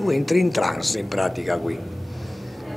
Tu entri in trance in pratica qui.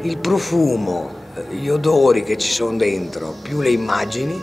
Il profumo, gli odori che ci sono dentro, più le immagini,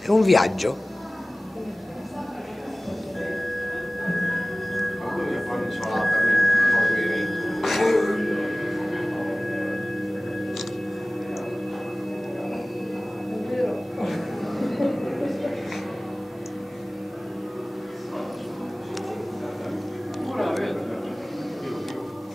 è un viaggio.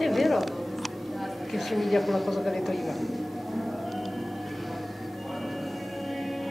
È vero che somiglia a quella cosa che hai detto prima.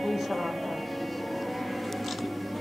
Un'insalata.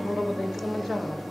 Una roba dentro da mangiare.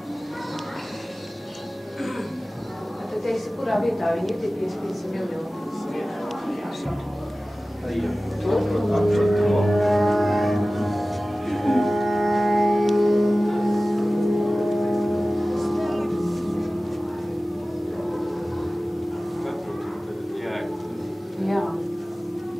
Até tem segura a ventana, venite Jā,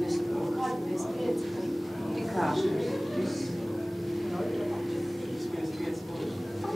mēs kādreiz pieci, tad tikāšu.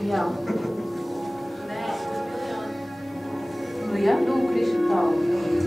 Jā. Nē, nu jā, nu, kriši tālu.